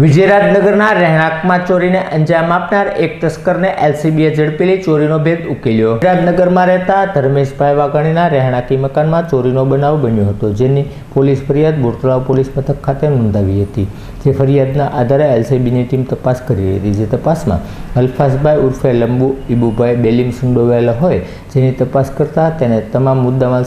વિજયરાજનગરના રહેણાંકમાં ચોરીને અંજામ આપનાર એક તસ્કરને એલસીબીએ ઝડપી લઈ ચોરીનો ભેદ ઉકેલ્યો. વિજયરાજનગરમાં રહેતા ધર્મેશભાઈ વાઘાણીના રહેણાંકી મકાનમાં ચોરીનો બનાવ બન્યો હતો, જેની પોલીસ ફરિયાદ બોરતળાવ પોલીસ મથક ખાતે નોંધાવી હતી. જે ફરિયાદના આધારે એલસીબીની ટીમ તપાસ કરી હતી. જે તપાસમાં અલ્ફાસભાઈ ઉર્ફે લંબુ ઇબુભાઈ બેલીમ સંડોવાયેલા હોય, જેની તપાસ કરતા તેને તમામ મુદ્દામાલ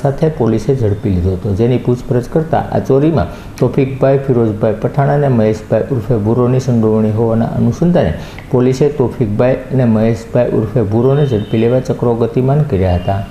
સાથે પોલીસે ઝડપી લીધો હતો. જેની પૂછપરછ કરતા આ ચોરીમાં તોફિકભાઈ ફિરોઝભાઈ પઠાણ અને મહેશભાઈ ઉર્ફે ભૂરોની સંડોવણી હોવાના અનુસંધાને પોલીસે તોફિકભાઈ અને મહેશભાઈ ઉર્ફે ભૂરોને ઝડપી લેવા ચક્રો ગતિમાન કર્યા હતા.